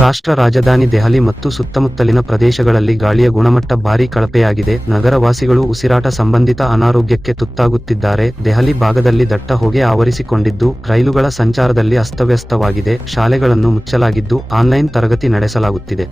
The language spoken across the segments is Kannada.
ರಾಷ್ಟ್ರ ರಾಜಧಾನಿ ದೆಹಲಿ ಮತ್ತು ಸುತ್ತಮುತ್ತಲಿನ ಪ್ರದೇಶಗಳಲ್ಲಿ ಗಾಳಿಯ ಗುಣಮಟ್ಟ ಭಾರೀ ಕಳಪೆಯಾಗಿದೆ. ನಗರವಾಸಿಗಳು ಉಸಿರಾಟ ಸಂಬಂಧಿತ ಅನಾರೋಗ್ಯಕ್ಕೆ ತುತ್ತಾಗುತ್ತಿದ್ದಾರೆ. ದೆಹಲಿ ಭಾಗದಲ್ಲಿ ದಟ್ಟ ಹೊಗೆ ಆವರಿಸಿಕೊಂಡಿದ್ದು, ರೈಲುಗಳ ಸಂಚಾರದಲ್ಲಿ ಅಸ್ತವ್ಯಸ್ತವಾಗಿದೆ. ಶಾಲೆಗಳನ್ನು ಮುಚ್ಚಲಾಗಿದ್ದು, ಆನ್ಲೈನ್ ತರಗತಿ ನಡೆಸಲಾಗುತ್ತಿದೆ.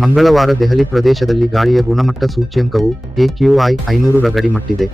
ಮಂಗಳವಾರ ದೆಹಲಿ ಪ್ರದೇಶದಲ್ಲಿ ಗಾಳಿಯ ಗುಣಮಟ್ಟ ಸೂಚ್ಯಂಕವು ಎಕ್ಯೂಐ ಐನೂರರ ರಗಡಿ ಮಟ್ಟಿದೆ.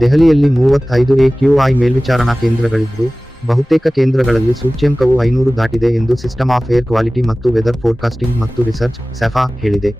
ದೆಹಲಿಯಲ್ಲಿ ಮೂವತ್ತೈದು ಎಕ್ಯೂಐ ಮೇಲ್ವಿಚಾರಣಾ ಕೇಂದ್ರಗಳಿದ್ದು ಬಹುತೇಕ ಕೇಂದ್ರಗಳಲ್ಲಿ ಸೂಚ್ಯಂಕವು ಐನೂರು ದಾಟಿದೆ ಎಂದು ಸಿಸ್ಟಮ್ ಆಫ್ ಏರ್ ಕ್ವಾಲಿಟಿ ಮತ್ತು ವೆದರ್ ಫೋರ್ಕಾಸ್ಟಿಂಗ್ ಮತ್ತು ರಿಸರ್ಚ್ ಸೆಫಾ ಹೇಳಿದೆ.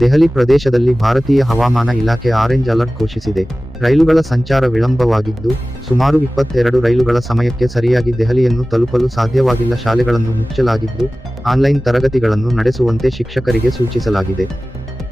ದೆಹಲಿ ಪ್ರದೇಶದಲ್ಲಿ ಭಾರತೀಯ ಹವಾಮಾನ ಇಲಾಖೆ ಆರೆಂಜ್ ಅಲರ್ಟ್ ಘೋಷಿಸಿದೆ. ರೈಲುಗಳ ಸಂಚಾರ ವಿಳಂಬವಾಗಿದ್ದು, ಸುಮಾರು ಇಪ್ಪತ್ತೆರಡು ರೈಲುಗಳ ಸಮಯಕ್ಕೆ ಸರಿಯಾಗಿ ದೆಹಲಿಯನ್ನು ತಲುಪಲು ಸಾಧ್ಯವಾಗಿಲ್ಲ ಶಾಲೆಗಳನ್ನು ಮುಚ್ಚಲಾಗಿದ್ದು, ಆನ್ಲೈನ್ ತರಗತಿಗಳನ್ನು ನಡೆಸುವಂತೆ ಶಿಕ್ಷಕರಿಗೆ ಸೂಚಿಸಲಾಗಿದೆ.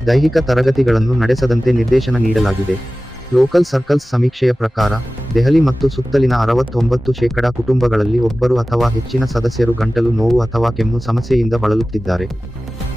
ದೈಹಿಕ ತರಗತಿಗಳನ್ನು ನಡೆಸದಂತೆ ನಿರ್ದೇಶನ ನೀಡಲಾಗಿದೆ. ಲೋಕಲ್ ಸರ್ಕಲ್ಸ್ ಸಮೀಕ್ಷೆಯ ಪ್ರಕಾರ ದೆಹಲಿ ಮತ್ತು ಸುತ್ತಲಿನ ಅರವತ್ತೊಂಬತ್ತು ಶೇಕಡ ಕುಟುಂಬಗಳಲ್ಲಿ ಒಬ್ಬರು ಅಥವಾ ಹೆಚ್ಚಿನ ಸದಸ್ಯರು ಗಂಟಲು ನೋವು ಅಥವಾ ಕೆಮ್ಮು ಸಮಸ್ಯೆಯಿಂದ ಬಳಲುತ್ತಿದ್ದಾರೆ.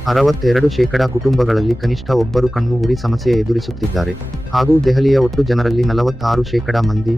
ಅರವತ್ತೆರಡು ಶೇಕಡ ಕುಟುಂಬಗಳಲ್ಲಿ ಕನಿಷ್ಠ ಒಬ್ಬರು ಕಣ್ಣು ಉರಿ ಸಮಸ್ಯೆ ಎದುರಿಸುತ್ತಿದ್ದಾರೆ. ಹಾಗೂ ದೆಹಲಿಯ ಒಟ್ಟು ಜನರಲ್ಲಿ ನಲವತ್ತಾರು ಶೇಕಡ ಮಂದಿ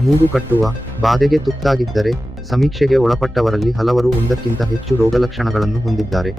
ಮೂಗು ಕಟ್ಟುವ, ಬಾಧೆಗೆ ತುತ್ತಾಗಿದ್ದರೆ ಸಮೀಕ್ಷೆಗೆ ಒಳಪಟ್ಟವರಲ್ಲಿ ಹಲವರು ಒಂದಕ್ಕಿಂತ ಹೆಚ್ಚು ರೋಗಲಕ್ಷಣಗಳನ್ನು ಹೊಂದಿದ್ದಾರೆ.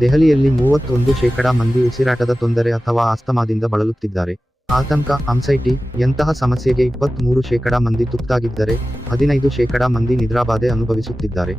ದೆಹಲಿಯಲ್ಲಿ ಮೂವತ್ತೊಂದು ಶೇಕಡಾ ಮಂದಿ ಉಸಿರಾಟದ ತೊಂದರೆ ಅಥವಾ ಆಸ್ತಮಾದಿಂದ ಬಳಲುತ್ತಿದ್ದಾರೆ. ಆತಂಕ ಅಂಸೈಟಿ ಎಂತಹ ಸಮಸ್ಯೆಗೆ ಇಪ್ಪತ್ಮೂರು ಶೇಕಡಾ ಮಂದಿ ತುತ್ತಾಗಿದ್ದರೆ ಹದಿನೈದು ಶೇಕಡಾ ಮಂದಿ ನಿದ್ರಾಬಾಧೆ ಅನುಭವಿಸುತ್ತಿದ್ದಾರೆ.